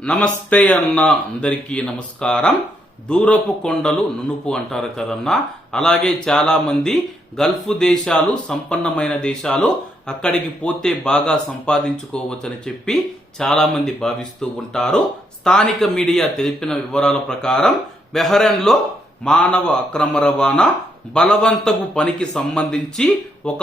నమస్తే అన్న అందరికీ నమస్కారం. దూరపు కొండలు నునుపు అంటారు కదన్నా. అలాగే చాలా మంది గల్ఫ్ దేశాలు సంపన్నమైన దేశాలు అక్కడికి పోతే బాగా సంపాదించుకోవచ్చని చెప్పి చాలా మంది భావిస్తూ ఉంటారు. స్థానిక మీడియా తెలిపిన వివరాల ప్రకారం బెహరన్లో మానవ అక్రమ రవాణా బలవంతపు పనికి సంబంధించి ఒక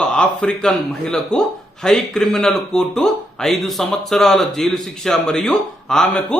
ఆఫ్రికన్ మహిళకు హై క్రిమినల్ కోర్టు ఐదు సంవత్సరాల జైలు శిక్ష మరియు ఆమెకు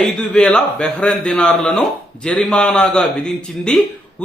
ఐదు వేల బెహ్రెన్ దినార్లను జరిమానాగా విధించింది.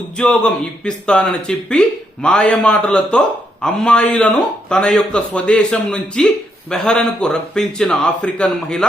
ఉద్యోగం ఇప్పిస్తానని చెప్పి మాయమాటలతో అమ్మాయిలను తన యొక్క స్వదేశం నుంచి బెహరన్కు రప్పించిన ఆఫ్రికన్ మహిళ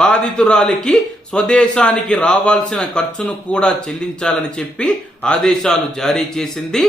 బాధితురాలికి స్వదేశానికి రావాల్సిన ఖర్చును కూడా చెల్లించాలని చెప్పి ఆదేశాలు జారీ చేసింది.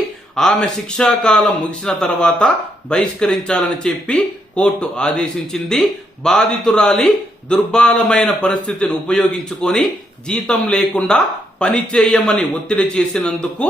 ఆమె శిక్షాకాలం ముగిసిన తర్వాత బహిష్కరించాలని చెప్పి కోర్టు ఆదేశించింది. బాధితురాలి దుర్బలమైన పరిస్థితిని ఉపయోగించుకొని జీతం లేకుండా పని చేయమని ఒత్తిడి చేసినందుకు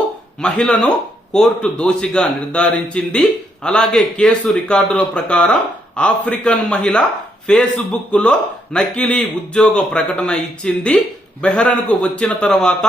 మహిళను కోర్టు దోషిగా నిర్ధారించింది. అలాగే కేసు రికార్డుల ప్రకారం ఆఫ్రికన్ మహిళ ఫేస్బుక్లో నకిలీ ఉద్యోగ ప్రకటన ఇచ్చింది. బెహరన్కు వచ్చిన తర్వాత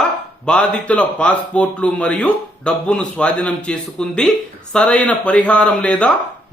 బాధితుల పాస్పోర్ట్లు మరియు డబ్బును స్వాధీనం చేసుకుంది. సరైన పరిహారం లేదా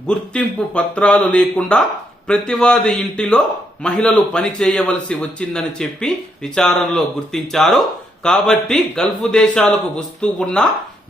గుర్తింపు పత్రాలు లేకుండా ప్రతివాది ఇంటిలో మహిళలు పని చేయవలసి వచ్చిందని చెప్పి విచారణలో గుర్తించారు. కాబట్టి గల్ఫ్ దేశాలకు వస్తూ ఉన్న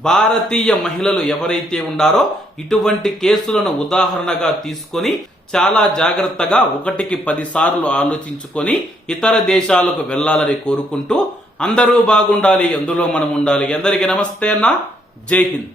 భారతీయ మహిళలు ఎవరైతే ఉన్నారో ఇటువంటి కేసులను ఉదాహరణగా తీసుకొని చాలా జాగ్రత్తగా ఒకటికి పదిసార్లు ఆలోచించుకొని ఇతర దేశాలకు వెళ్ళాలని కోరుకుంటూ అందరూ బాగుండాలి అందులో మనం ఉండాలి. అందరికీ నమస్తే అన్న. జై హింద్.